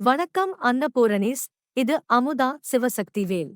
வணக்கம் அன்னபூரணிஸ் இது அமுதா சிவசக்தி வேல்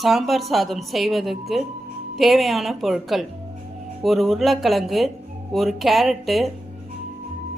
சாம்பார் சாதம் செய்வதற்கு தேவையான பொருட்கள். ஒரு உருளைக்கிழங்கு ஒரு கேரட்டு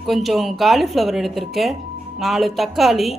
கொஞ்சம் காலிஃப்ளவர் எடுத்திருக்கேன். நாலு தக்காளி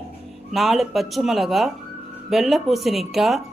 நாலு பச்சை மிளகா வெள்ளை பூசணிக்காய்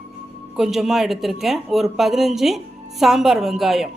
கொஞ்சமாக எடுத்திருக்கேன். ஒரு பதினஞ்சு சாம்பார் வெங்காயம்.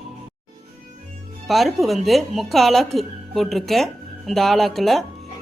பருப்பு வந்து முக்காலாக்கு போட்டிருக்கேன். அந்த ஆளாக்கில்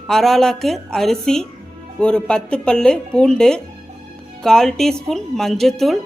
அரை அரிசி ஒரு பத்து பல்லு பூண்டு கால் டீஸ்பூன் மஞ்சத்தூள்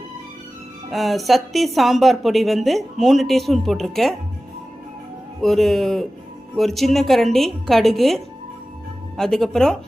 சத்தி சக்தி சாம்பார் பொடி வந்து மூணு டீஸ்பூன் போட்டிருக்கேன். ஒரு ஒரு சின்ன கரண்டி கடுகு அதுக்கப்புறம்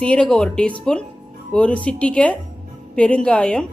சீரகம் ஒரு டீஸ்பூன் ஒரு சிட்டிக்க பெருங்காயம்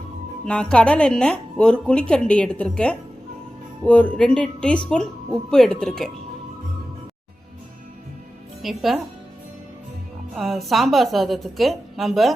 நான் கடலை எண்ணெய் ஒரு குழிக்கரண்டி எடுத்திருக்கேன். ஒரு ரெண்டு டீஸ்பூன் உப்பு எடுத்திருக்கேன். இப்போ சாம்பார் சாதத்துக்கு நம்ம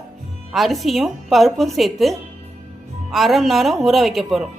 அரிசியும் பருப்பும் சேர்த்து அரை மணி நேரம் ஊற வைக்க போகிறோம்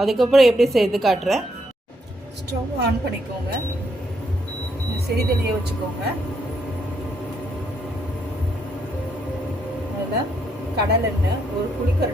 அதுக்கப்புறம் எப்படி செய்து காட்டுறேன். ஸ்டவ் ஆன் பண்ணிக்கோங்க. சிறிதலியை வச்சுக்கோங்க. அதில் கடலெண்ணெய் ஒரு புளிக்கரண்டி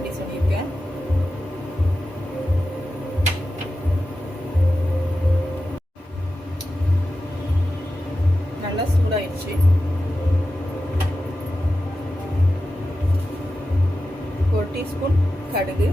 கடுகு.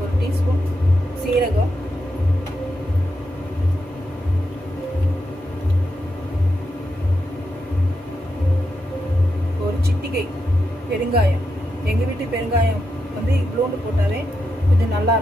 ஒரு டீஸ்பூன் சீரகம். ஒரு சிட்டிகை பெருங்காயம். எங்கள் வீட்டு பெருங்காயம் வந்து இவ்வளோண்டு போட்டாலே கொஞ்சம் நல்லா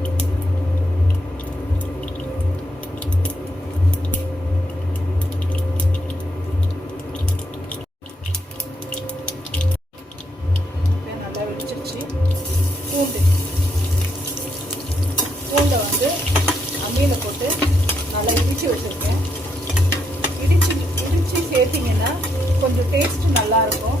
டேஸ்ட் நல்லாயிருக்கும்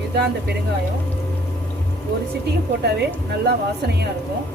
இதுதான் அந்த பெருங்காயம். ஒரு சிட்டிக்கு போட்டாவே நல்லா வாசனையாக இருக்கும்.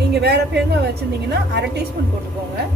நீங்கள் வேறு பெருங்காயம் வச்சுருந்தீங்கன்னா அரை டீஸ்பூன் போட்டுக்கோங்க.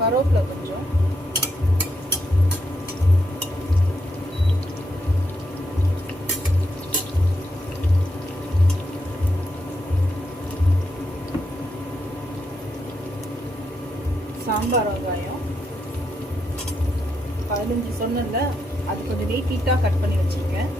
கருவேப்பிலை சாம்பார் வெங்காயம். பதினஞ்சு சொன்னல அது கொஞ்சம் நீட் நீட்டாக கட் பண்ணி வச்சுருக்கேன்.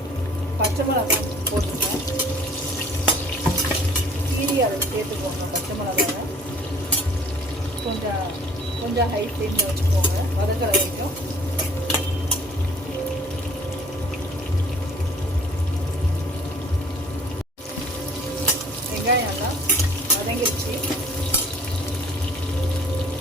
பச்சை மிளகாய் போட்டுருக்கேன். கீரி அதை சேர்த்துக்கோங்க பச்சை மிளகாயை கொஞ்சம் கொஞ்சம் ஹை ஃப்ளேமில் வச்சுக்கோங்க வதக்கிற வரைக்கும் வெங்காயம் எல்லாம் வதங்கிருச்சு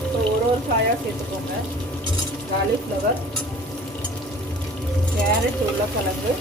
இப்போ ஒரு ஒரு காயாக சேர்த்துக்கோங்க. காலிஃப்ளவர் கேரட் உருளைக்கிழங்கு.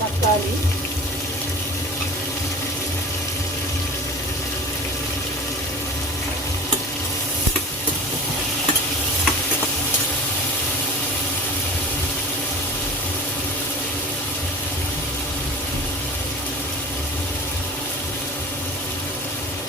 தக்காளி.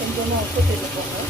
정도는 어떻게 될 건가요?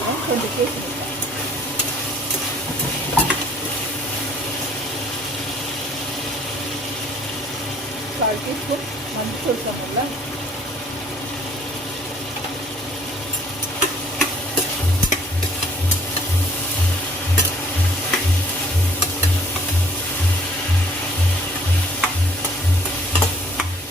아, 느끼겠습니다. 알겠고? 만족할 줄 몰라?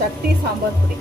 சக்தி சாம்பார் பொடி.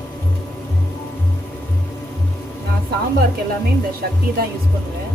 நான் சாம்பாருக்கு எல்லாமே இந்த சக்தி தான் யூஸ் பண்ணுவேன்.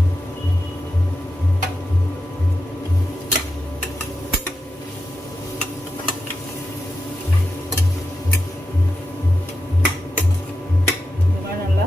நல்லா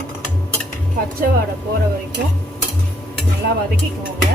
பச்சை வாடை போகிற வரைக்கும் நல்லா வதக்கிக்குவோங்க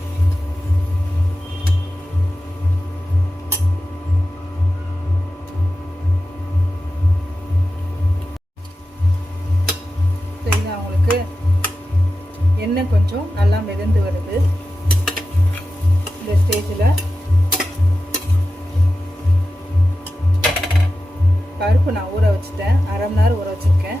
பருப்பு நான் ஊற வச்சுட்டேன். அரை மணி நேரம் ஊற வச்சுருக்கேன்.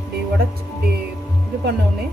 இப்படி உடச்சி இப்படி இது பண்ணோடனே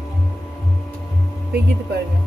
பெய்யுது பாருங்க.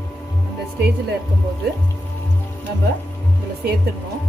அந்த ஸ்டேஜில் இருக்கும்போது நம்ம இதில் சேர்த்துடணும்.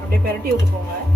அப்படியே பெரட்டி போங்க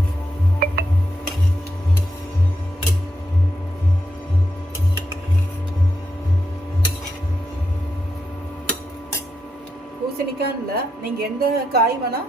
பூசணிக்காய் இல்லை. நீங்கள் எந்த காய் வேணால்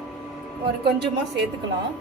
ஒரு கொஞ்சமாக சேர்த்துக்கலாம்.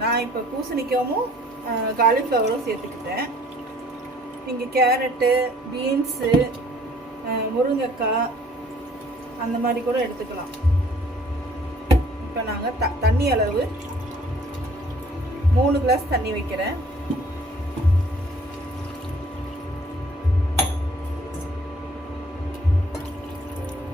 நான் இப்போ பூசணிக்காவும் காலிஃப்ளவரும் சேர்த்துக்கிட்டேன். நீங்கள் கேரட்டு பீன்ஸு முருங்கைக்காய் அந்த மாதிரி கூட எடுத்துக்கலாம். இப்போ நாங்கள் த தண்ணி அளவு மூணு கிளாஸ் தண்ணி வைக்கிறேன்.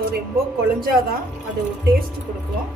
ஸோ சோறு ரொம்ப குழஞ்சாதான் அது ஒரு டேஸ்ட் கொடுக்கும்.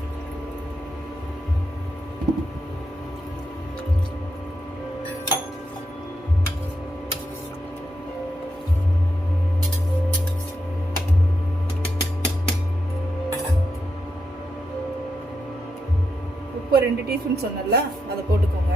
உப்பு ரெண்டு டீஸ்பூன் சொன்னல அதை போட்டுக்கோங்க.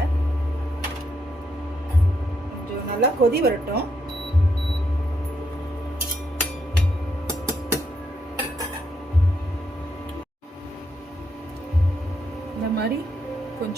கொஞ்சம் நல்லா கொதி வரட்டும்.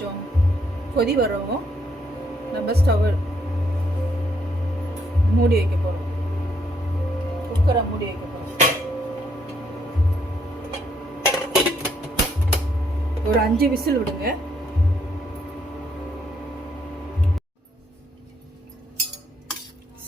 கொஞ்சம் கொதி வரவும் நம்ம ஸ்டவ் மூடி வைக்க போகிறோம் குக்கரை மூடி வைக்க போகிறோம் ஒரு அஞ்சு விசில் விடுங்க.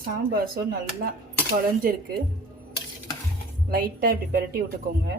சாம்பார் சோ நல்லா குழஞ்சிருக்கு. லைட்டாக இப்படி பெரட்டி விட்டுக்கோங்க.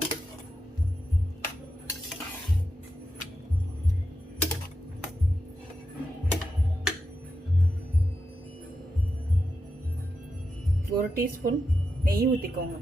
ஒரு டீஸ்பூன் நெய் ஊற்றிக்கோங்க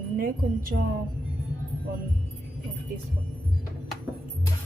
இன்னும் கொஞ்சம் ஒன் ஒரு டீஸ்பூன்.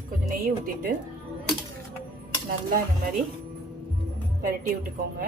கொஞ்சம் நெய் ஊற்றிட்டு நல்லா இந்த மாதிரி பரட்டி விட்டுக்கோங்க.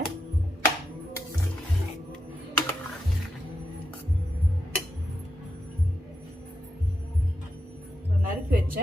நறுக்கி வச்ச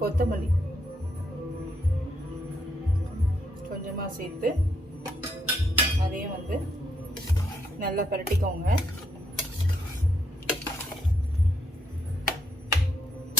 கொத்தமல்லி கொஞ்சமாக சேர்த்து அதையும் வந்து நல்லா பரட்டிக்கோங்க.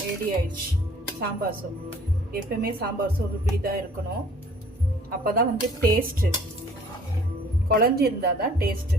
ரெடி ஆயிடுச்சு. சாம்பார் சோறு. எப்பவுமே சாம்பார் சோறு இப்படி தான் இருக்கணும். அப்போ தான் வந்து டேஸ்ட்டு குழஞ்சி இருந்தால் தான் டேஸ்ட்டு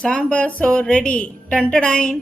சாம்பார் சோறு ரெடி டன்டடாயின்